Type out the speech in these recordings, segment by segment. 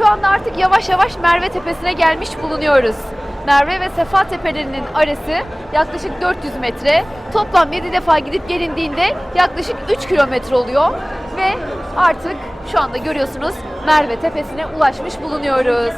Şu anda artık yavaş yavaş Merve Tepesi'ne gelmiş bulunuyoruz. Merve ve Sefa Tepelerinin arası yaklaşık 400 metre. Toplam 7 defa gidip gelindiğinde yaklaşık 3 kilometre oluyor. Ve artık şu anda görüyorsunuz Merve Tepesi'ne ulaşmış bulunuyoruz.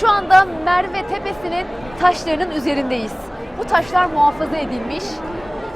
Şu anda Merve Tepesi'nin taşlarının üzerindeyiz. Bu taşlar muhafaza edilmiş.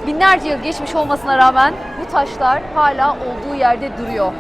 Binlerce yıl geçmiş olmasına rağmen bu taşlar hala olduğu yerde duruyor.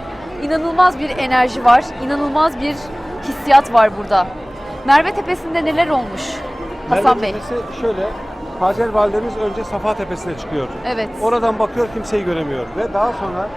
İnanılmaz bir enerji var, inanılmaz bir hissiyat var burada. Merve Tepesi'nde neler olmuş Hasan Merve Bey? Tepesi şöyle. Hacer Validemiz önce Safa Tepesi'ne çıkıyor. Evet. Oradan bakıyor kimseyi göremiyor ve daha sonra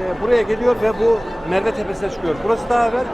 e, buraya geliyor ve bu Merve Tepesi'ne çıkıyor. Burası daha evvel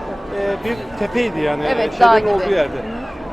e, bir tepeydi yani Evet, e, dağ şeylerin gibi. olduğu yerde.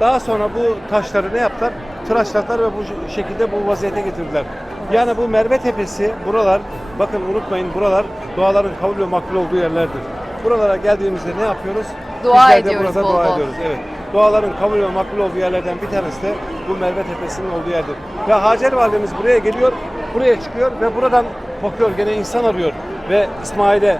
Daha sonra bu taşları ne yaptılar? Tıraşladılar ve bu şekilde bu vaziyete getirdiler. Yani bu Merve Tepesi buralar bakın unutmayın buralar doğaların kabul ve makbul olduğu yerlerdir. Buralara geldiğimizde ne yapıyoruz? Dua Bizler ediyoruz burada bol dua bol. ediyoruz. Evet. Duaların kabul ve makbul olduğu yerlerden bir tanesi de bu Merve Tepesi'nin olduğu yerdir. Ve Hacer Validemiz buraya geliyor, buraya çıkıyor ve buradan bakıyor gene insan arıyor ve İsmail'e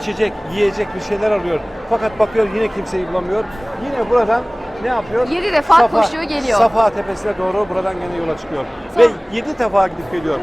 içecek, yiyecek bir şeyler arıyor. Fakat bakıyor yine kimseyi bulamıyor. Yine buradan ne yapıyor? Yedi defa koşuyor, geliyor. Safa Tepesi'ne doğru buradan gene yola çıkıyor. Sonra- Ve yedi defa gidip geliyor.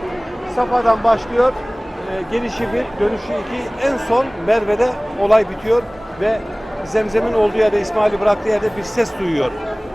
Safa'dan başlıyor, e, gelişi bir, dönüşü iki, en son Merve'de olay bitiyor ve Zemzem'in olduğu yerde, İsmail'i bıraktığı yerde bir ses duyuyor.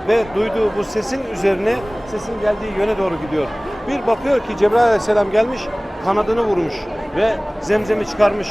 Ve duyduğu bu sesin üzerine, sesin geldiği yöne doğru gidiyor. Bir bakıyor ki Cebrail Aleyhisselam gelmiş, kanadını vurmuş ve Zemzem'i çıkarmış.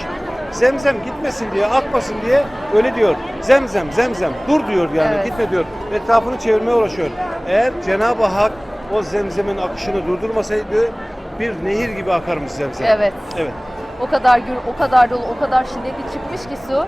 Zemzem gitmesin diye, akmasın diye öyle diyor. Zemzem, zemzem, dur diyor yani, Evet. gitme diyor. Etrafını çevirmeye uğraşıyor. Eğer Cenab-ı Hak o zemzemin akışını durdurmasaydı bir nehir gibi akarmış zemzem. Evet. Evet. O kadar gür, o kadar dolu, o kadar şiddetli çıkmış ki su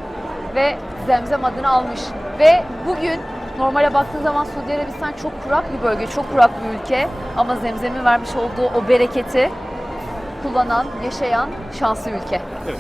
ve Zemzem adını almış. Ve bugün normale baktığın zaman Suudi Arabistan çok kurak bir bölge, çok kurak bir ülke. Ama Zemzem'in vermiş olduğu o bereketi kullanan, yaşayan şanslı ülke. Evet.